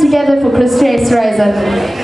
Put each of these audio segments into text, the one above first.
together for Christmas Rising.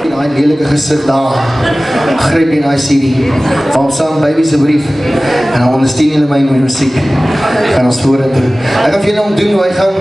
En daai lelike gesig daar. Gryp in daai CD. Van saam baby se brief. En dan ondersteun julle my met musiek. Gaan ons vorentoe. Ek gaan vir julle om doen hoe hy gaan.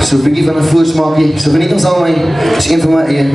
So 'n bietjie van 'n voorsmaakie. So geniet ons al my. Dis een van my eie.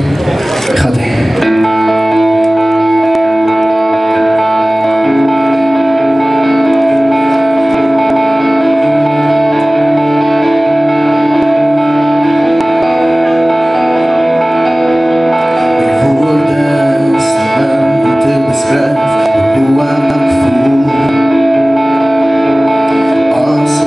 Ek gaan dit.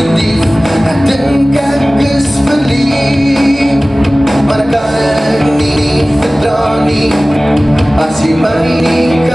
Wat ek bedoel